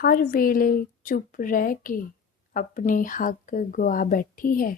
ਹਰ ਵੇਲੇ ਚੁੱਪ ਰਹਿ ਕੇ ਆਪਣੇ ਹੱਕ ਗਵਾ ਬੈਠੀ ਹੈ।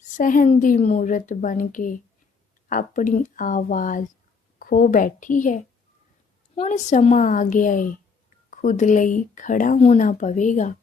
ਸਹਿਣ ਦੀ ਮੂਰਤ ਬਣ ਕੇ ਆਪਣੀ ਆਵਾਜ਼ ਖੋ ਬੈਠੀ ਹੈ। ਹੁਣ ਸਮਾਂ ਆ ਗਿਆ ਏ, ਖੁਦ ਲਈ ਖੜਾ ਹੋਣਾ ਪਵੇਗਾ।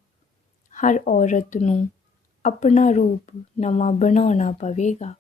ਹਰ ਔਰਤ ਨੂੰ ਆਪਣਾ ਰੂਪ ਨਵਾਂ ਬਣਾਉਣਾ ਪਵੇਗਾ।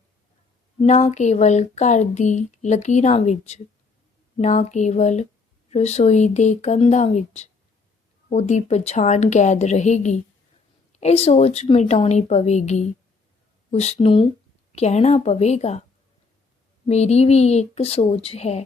ਨਾ ਕੇਵਲ ਘਰ ਦੀ ਲਕੀਰਾਂ ਵਿੱਚ, ਨਾ ਕੇਵਲ ਰਸੋਈ ਦੇ ਕੰਧਾਂ ਵਿੱਚ ਉਹਦੀ ਪਛਾਣ ਕੈਦ ਰਹੇਗੀ। ਇਹ ਸੋਚ ਮਿਟਾਉਣੀ ਪਵੇਗੀ। ਉਸ ਨੂੰ ਕਹਿਣਾ ਪਵੇਗਾ, ਮੇਰੀ ਵੀ ਇੱਕ ਸੋਚ ਹੈ,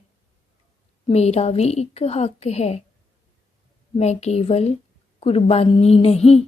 ਮੇਰਾ ਵੀ ਇੱਕ ਹੱਕ ਹੈ। ਮੈਂ ਕੇਵਲ ਕੁਰਬਾਨੀ ਨਹੀਂ,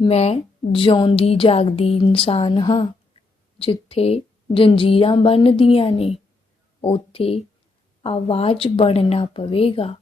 ਮੈਂ ਜਿਉਂਦੀ ਜਾਗਦੀ ਇਨਸਾਨ ਹਾਂ, ਜਿੱਥੇ ਜੰਜੀਰਾਂ ਬੰਨਦੀਆਂ ਨੇ, ਉੱਥੇ ਆਵਾਜ਼ ਬਣਨਾ ਪਵੇਗਾ।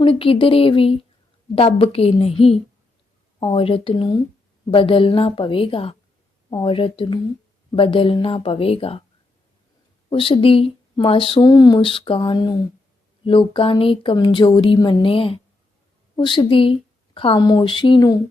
ਹੁਣ ਕਿਧਰੇ ਵੀ ਦੱਬ ਕੇ ਨਹੀਂ। ਔਰਤ ਨੂੰ ਬਦਲਣਾ ਪਵੇਗਾ। ਔਰਤ ਨੂੰ ਬਦਲਣਾ ਪਵੇਗਾ। ਉਸ ਦੀ ਮਾਸੂਮ ਮੁਸਕਾਨ ਨੂੰ ਲੋਕਾਂ ਨੇ ਕਮਜ਼ੋਰੀ ਮੰਨਿਆ ਉਸ ਦੀ ਖਾਮੋਸ਼ੀ ਨੂੰ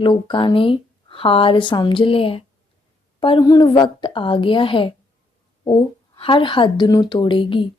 ਲੋਕਾਂ ਨੇ ਹਾਰ ਸਮਝ ਲਿਆ ਪਰ ਹੁਣ ਵਕਤ ਆ ਗਿਆ ਹੈ। ਉਹ ਹਰ ਹੱਦ ਨੂੰ ਤੋੜੇਗੀ।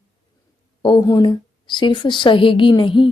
ਉਹ ਹੁਣ ਸਿਰਫ ਸਹੇਗੀ ਨਹੀਂ,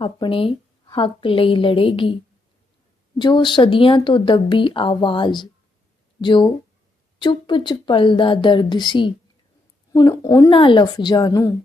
ਆਪਣੇ ਹੱਕ ਲਈ ਲੜੇਗੀ। ਜੋ ਸਦੀਆਂ ਤੋਂ ਦੱਬੀ ਆਵਾਜ਼, ਜੋ ਚੁੱਪ ਚ ਪਲਦਾ ਦਰਦ ਸੀ, ਹੁਣ ਉਹਨਾਂ ਲਫ਼ਜ਼ਾਂ ਨੂੰ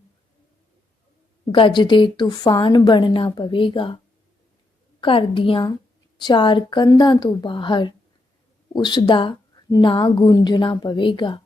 ਗੱਜਦੇ ਤੂਫਾਨ ਬਣਨਾ ਪਵੇਗਾ। ਘਰ ਦੀਆਂ ਚਾਰ ਕੰਧਾਂ ਤੋਂ ਬਾਹਰ ਉਸ ਦਾ ਨਾਂ ਗੂੰਜਣਾ ਪਵੇਗਾ।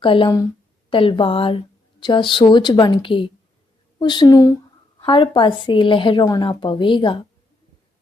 ਕਲਮ, ਤਲਵਾਰ ਜਾਂ ਸੋਚ ਬਣ ਕੇ ਉਸ ਨੂੰ ਹਰ ਪਾਸੇ ਲਹਿਰਾਉਣਾ ਪਵੇਗਾ।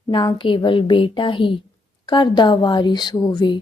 ਨਾ ਕੇਵਲ ਬੇਟਾ ਹੀ ਘਰ ਦਾ ਵਾਰਿਸ ਹੋਵੇ।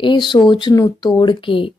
ਇਹ ਸੋਚ ਨੂੰ ਤੋੜ ਕੇ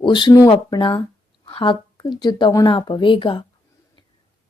ਉਸ ਨੂੰ ਆਪਣਾ ਹੱਕ ਜਤਾਉਣਾ ਪਵੇਗਾ।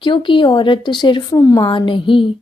ਕਿਉਂਕਿ ਔਰਤ ਸਿਰਫ ਮਾਂ ਨਹੀਂ,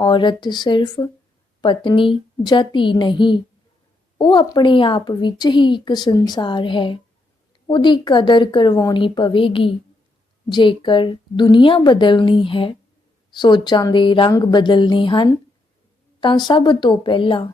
ਔਰਤ ਸਿਰਫ ਪਤਨੀ ਜਾਂ ਧੀ ਨਹੀਂ। ਉਹ ਆਪਣੇ ਆਪ ਵਿੱਚ ਹੀ ਇੱਕ ਸੰਸਾਰ ਹੈ। ਉਹਦੀ ਕਦਰ ਕਰਵਾਉਣੀ ਪਵੇਗੀ। ਜੇਕਰ ਦੁਨੀਆ ਬਦਲਣੀ ਹੈ, ਸੋਚਾਂ ਦੇ ਰੰਗ ਬਦਲਨੇ ਹਨ, ਤਾਂ ਸਭ ਤੋਂ ਪਹਿਲਾਂ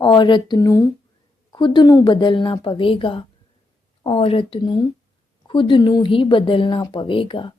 ਔਰਤ ਨੂੰ ਖੁਦ ਨੂੰ ਬਦਲਣਾ ਪਵੇਗਾ। ਔਰਤ ਨੂੰ ਖੁਦ ਨੂੰ ਹੀ ਬਦਲਣਾ ਪਵੇਗਾ।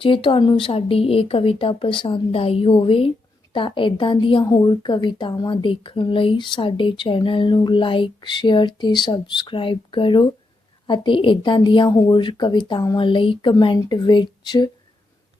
ਜੇ ਤੁਹਾਨੂੰ ਸਾਡੀ ਇਹ ਕਵਿਤਾ ਪਸੰਦ ਆਈ ਹੋਵੇ, ਤਾਂ ਇਦਾਂ ਦੀਆਂ ਹੋਰ ਕਵਿਤਾਵਾਂ ਦੇਖਣ ਲਈ ਸਾਡੇ ਚੈਨਲ ਨੂੰ ਲਾਈਕ, ਸ਼ੇਅਰ ਤੇ ਸਬਸਕ੍ਰਾਈਬ ਕਰੋ। ਅਤੇ ਇੱਦਾਂ ਦੀਆਂ ਹੋਰ ਕਵਿਤਾਵਾਂ ਲਈ ਕਮੈਂਟ ਵਿੱਚ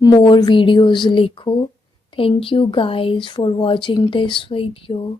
ਮੋਰ ਵੀਡੀਓਜ਼ ਲਿਖੋ thank you guys for watching this video